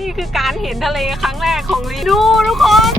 นี่คือการเห็นทะเลครั้งแรกของลีดูทุกคน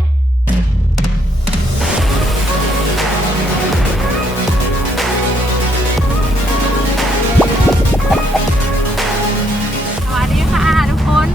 สวัสดีค่ะทุกคน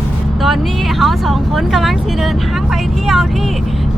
ตอนนี้เขาสองคนกำลังที่เดินทางไปเที่ยวที่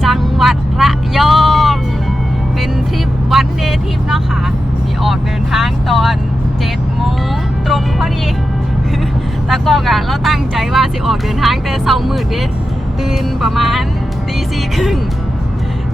จังหวัดระยอง เป็นทริปวันเดย์ทริปเนาะค่ะมีออกเดินทางตอน7โมงตรงพอดี ตากอกอะเราตั้งใจว่าสิออกเดินทางแต่เช้ามืดเด้ตื่นประมาณตีสี่ครึ่ง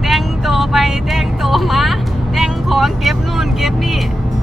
แต่งตัวไปแต่งตัวมา แต่งของเก็บนู่นเก็บนี่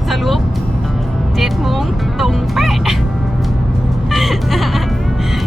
สรุปเจ็ดโมงตรงเป๊ะ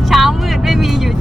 เช้ามืดไม่มีอยู่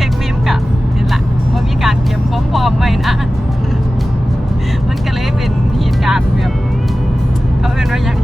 ช็คกล้องเช็คเมมกะนี่ล่ะว่ามีการเตรียมพร้อมๆไว้นะ มันก็เลยเป็นเหตุการณ์แบบเขาเป็นว่าอย่าง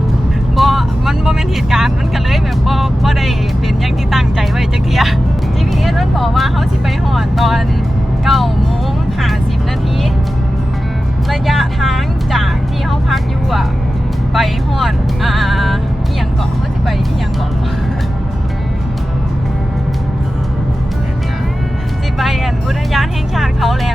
บ่มันบ่เป็นเหตุการณ์มันก็เลยแบบบ่บ่ได้เป็นอย่างที่ตั้งใจไว้จักเทีย GPS มันบอกว่าเขาสิไปห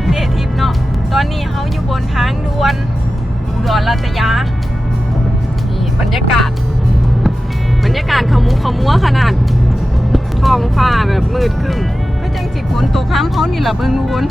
บบบัสเดย์ทริปเนาะ ตอนนี้เขาอยู่บนทางด่วนอุดรราชยา นี่บรรยากาศ บรรยากาศขมุขมัวขนาด ท้องฟ้าแบบมืดครึ้มก็จังสิฝนตกค้ามเขานี่แหละเบิ่งดูวน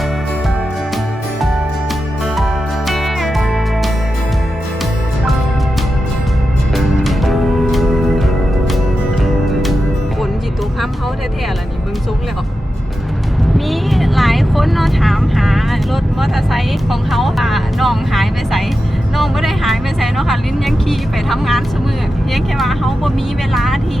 ช่ว่าเขาบ่มีเวลาที่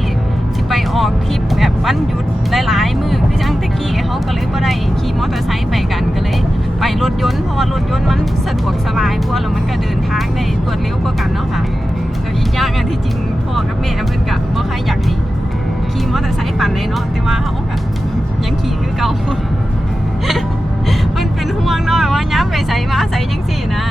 สิไปออกทริปแบบวันหยุดหลายๆมือคือจังตะกี้เขาก็เลยบ่ได้ขี่มอเตอร์ไซค์ไปกันก็เลย ไปรถยนต์เพราะว่ารถยนต์มันสะดวกสบายกว่าแล้วมันก็เดินทางได้รวดเร็วกว่ากันเนาะค่ะแล้วอีกอย่างอันที่จริงพ่อกับ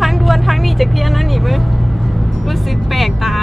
ทางด่วนทางนี้จากเพียนนั่นนี่มึงรู้สึกแปลกตา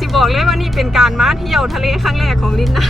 สิบอกเลยว่านี่เป็นการมาเที่ยวทะเลครั้งแรกของลินนะ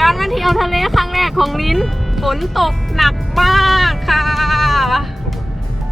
การมาเที่ยวทะเลครั้งแรกของลินฝนตกหนักมากค่ะ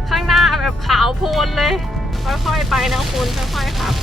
ข้างหน้าแบบขาวโพลนเลย ค่อยๆไปนะคุณค่อยๆขับ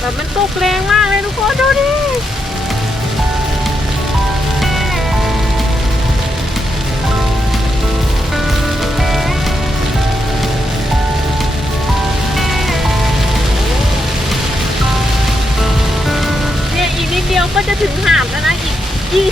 แบบมันตกแรงมากเลยทุกคนดูดิ ก็จะถึงหาดแล้วนะอีก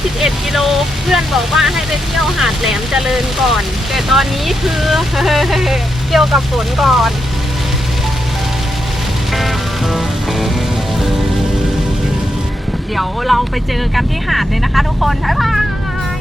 21 กิโล เพื่อนบอกว่าให้ไปเที่ยวหาดแหลมเจริญก่อน แต่ตอนนี้คือ เที่ยวกับฝนก่อนเดี๋ยวเราไปเจอกันที่หาดเลยนะคะทุกคนบ๊ายบาย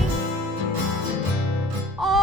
โอ้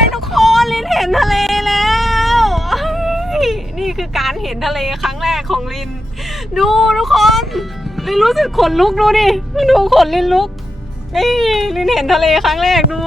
ยทุกคนลินเห็นทะเลแล้ว นี่คือการเห็นทะเลครั้งแรกของลิน ดูทุกคน ลินรู้สึกขนลุกดูดิดูขนลินลุก นี่ลินเห็นทะเลครั้งแรกดู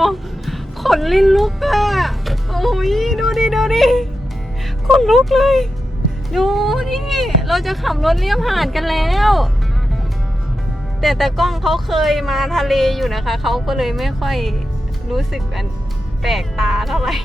ขนลินลุกอะโอ้ยดูดิดูดิ ขนลุกเลย ดูนี่เราจะขับรถเลียบหาดกันแล้ว แต่แต่กล้องเขาเคยมาทะเลอยู่นะคะ เขาก็เลยไม่ค่อยรู้สึกอันแปลกตาเท่าไหร่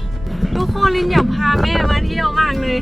ทุกคนลินอยากพาแม่มาเที่ยวมากเลย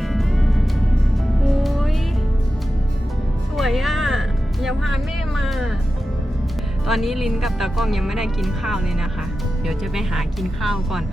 ตอนนี้ลินกับตากล้องยังไม่ได้กินข้าวเลยนะคะ เดี๋ยวจะไปหากินข้าวก่อน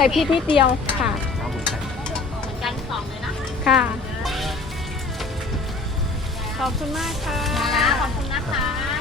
ใส่พริกนิดเดียวค่ะกันสองเลยนะค่ะ ขอบคุณมากค่ะนะขอบคุณนะคะ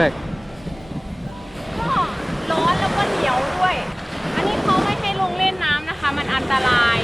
แรกก็ร้อนแล้วก็เหนียวด้วย อันนี้เขาไม่ให้ลงเล่นน้ำนะคะ มันอันตราย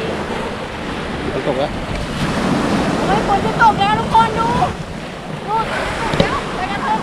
ฝนตกแล้วเฮ้ยฝนจะตกแล้วทุกคนดูดูฝนจะตกแล้วไปกันเถอะ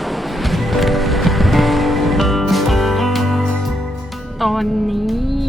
ตอนนี้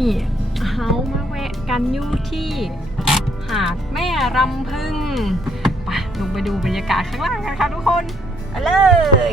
เฮามาแวะกันอยู่ที่หาดแม่รำพึงไปลงไปดูบรรยากาศข้างล่างกันค่ะทุกคนไปเลย